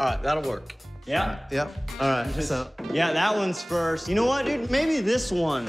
All right, that'll work. Yeah. Yep. All right. So Yeah, that one's first. You know what, dude? Maybe this one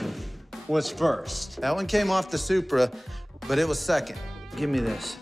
was first. that one came off the Supra, but it was second. Give me this.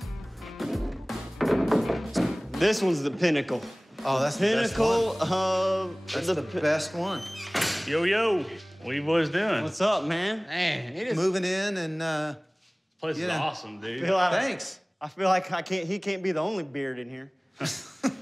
This one's the pinnacle. Oh, that's the best Pinnacle one. of That's the. the best one. Yo, yo, what you boys doing? What's up, man? Man, he just Moving in and uh, place is Yeah. awesome, dude. Feel like- thanks. I feel like I can't. He can't be the only beard in here.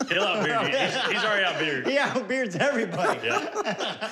He'll outbeard you. He's, he's already outbearded. He outbeards everybody. Yeah.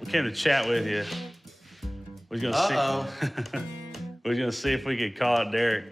we came to chat with you. We're gonna Uh-oh. see. we was gonna see if we could call out Derek.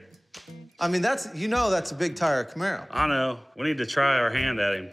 I mean, that's you know that's a big tire Camaro. I know. We need to try our hand at him.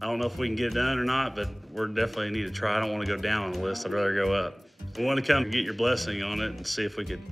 I don't know if we can get it done or not, but we're definitely need to try. I don't want to go down on the list. I'd rather go up. We want to come and get your blessing on it and see if we could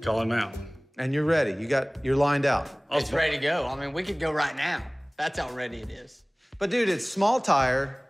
call him out. And you're ready. You got you're lined out. Oh, it's ready to go. I mean, we could go right now. That's how ready it is. But dude, it's small tire,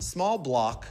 small block,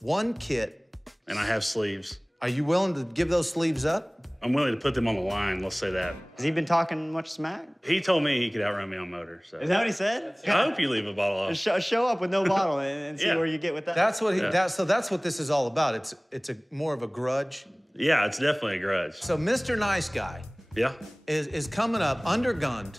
one kit. And I have sleeves. Are you willing to give those sleeves up? I'm willing to put them on the line. Let's say that. Has he been talking much smack? He told me he could outrun me on motor. So Is that what he said? I hope you leave a bottle off. Show, show up with no bottle and, and see Yeah. where you get with that. That's what he. Yeah. That, so that's what this is all about. It's it's a more of a grudge. Yeah, it's definitely a grudge. So Mr. Nice Guy Yeah, is is coming up undergunned,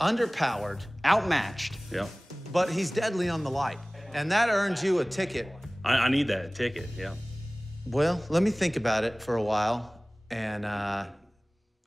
underpowered, outmatched. yeah. but he's deadly on the light, and that earns you a ticket. I, I need that ticket. Yeah. Well, let me think about it for a while, and uh,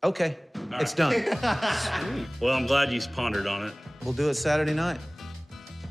okay, it's done. Well, I'm glad you pondered on it. we'll do it Saturday night.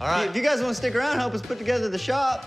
All right. If you guys want to stick around, help us put together the shop.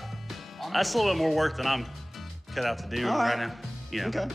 That's a little bit more work than I'm cut out to do All right. right. now. Yeah. Okay.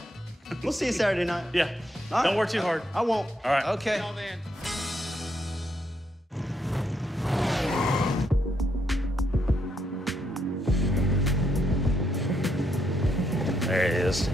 We'll see you Saturday night. Yeah. All Don't right. work too hard. I won't. All right. Okay. There it is.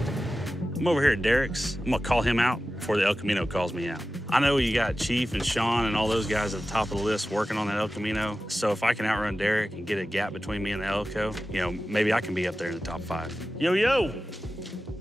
I'm over here at Derek's. I'm gonna call him out before the El Camino calls me out. I know you got Chief and Sean and all those guys at the top of the list working on that El Camino. So if I can outrun Derek and get a gap between me and the Elco, you know, maybe I can be up there in the top five. Yo, yo,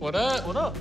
What up? What up?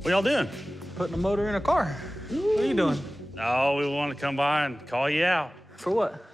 what y'all doing? Putting a motor in a car. What are you doing? Oh, we want to come by and call you out. For what?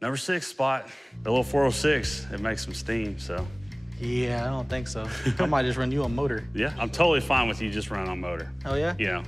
Number six spot, the little 406, it makes some steam, so. Yeah, I don't think so. I might just run you on motor. Yeah, I'm totally fine with you just running on motor. Oh yeah? You know,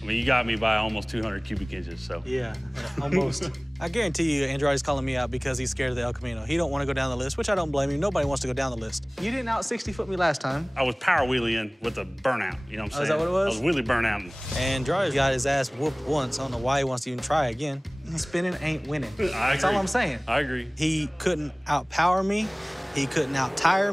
I mean, you got me by almost 200 cubic inches, so. Yeah, almost. I guarantee you, Andrade's calling me out because he's scared of the El Camino. He don't want to go down the list, which I don't blame him. Nobody wants to go down the list. You didn't out 60 foot me last time. I was power wheeling with a burnout, you know what I'm Oh, saying? is that what it was? I was wheelie burnout. Andrade got his ass whooped once. I don't know why he wants to even try again. Spinning ain't winning. That's all agree. I'm saying. I agree. He couldn't outpower me. He couldn't out tire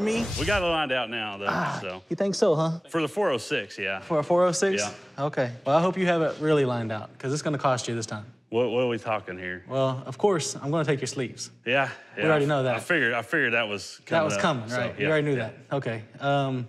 me. We got it lined out now, though, ah, so. You think so, huh? For the 406, yeah. For a 406? Yeah. Okay. Well, I hope you have it really lined out because it's going to cost you this time. What, what are we talking here? Well, of course, I'm going to take your sleeves. Yeah, yeah. already know that. I figured, I figured that was coming That was up, coming, so, right? yeah. You already knew that. Okay. Um,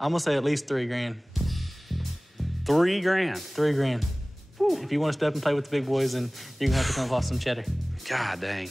I'm gonna say at least three grand. Three grand. Three grand. If you want to step and play with the big boys, then you're gonna have to come off some cheddar. God dang.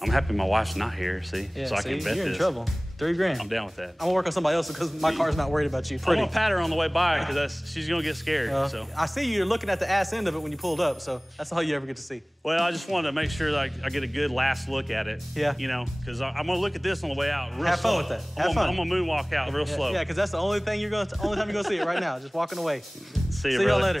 I'm happy my wife's not here, see? Yeah, so I see, can bet you're in this. trouble. Three grand. I'm down with that. I'm gonna work on somebody else because my car's not worried about you. I'm Pretty. gonna pat her on the way by because that's she's gonna get scared. Uh, so, I see you. You're looking at the ass end of it when you pulled up, so that's all you ever get to see. well, I just wanted to make sure that I, I get a good last look at it. Yeah. You know, because I'm gonna look at this on the way out. Real Have fun slow. with that. I'm Have gonna, fun. I'm gonna moonwalk out real Yeah, slow. Yeah, because that's the only thing you're gonna, only time you're gonna see it right now. Just walking away. See you, See y'all brother. later.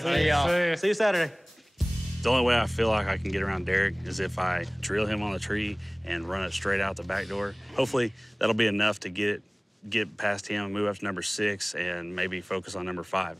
See y'all. See you Saturday. The only way I feel like I can get around Derek is if I drill him on the tree and run it straight out the back door. Hopefully, that'll be enough to get it, get past him and move up to number six and maybe focus on number five.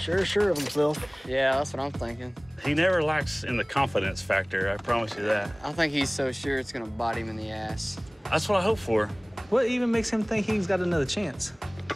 Sure, sure of himself. Yeah, that's what I'm thinking. He never lacks in the confidence factor. I promise you that. I think he's so sure it's gonna bite him in the ass. That's what I hope for. What even makes him think he's got another chance?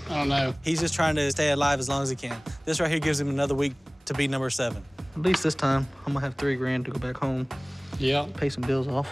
I don't know. He's just trying to stay alive as long as he can. This right here gives him another week to be number seven. At least this time, I'm gonna have three grand to go back home, Yeah. pay some bills off.